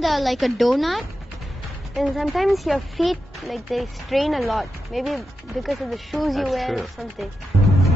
like a donut? And sometimes your feet, like they strain a lot. Maybe because of the shoes you That's wear or something.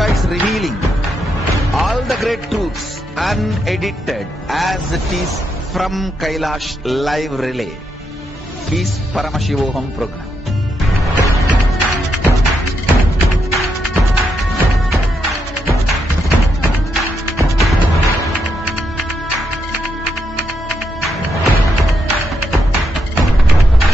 Paramashiva revealing all the great truths unedited as it is from Kailash live relay. His Paramashivoham program.